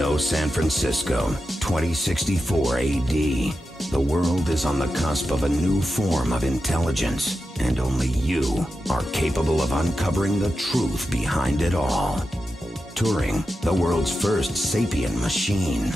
San Francisco, 2064 AD. The world is on the cusp of a new form of intelligence, and only you are capable of uncovering the truth behind it all. Turing, the world's first sapient machine.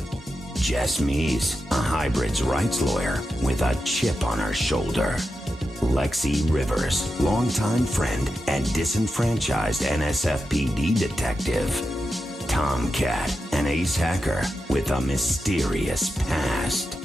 Jess Mees, a hybrid's rights lawyer with a chip on her shoulder. Lexi Rivers, longtime friend and disenfranchised NSFPD detective. Tomcat, an ace hacker with a mysterious past.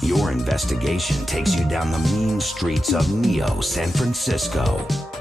Your investigation takes you down the mean streets of Neo San Francisco.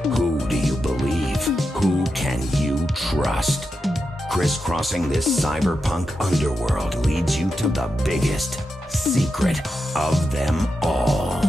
Who do you believe? Who can you trust? Crisscrossing this cyberpunk underworld leads you to the biggest secret of them all.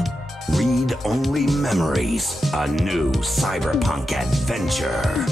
Read Only Memories, a new cyberpunk adventure.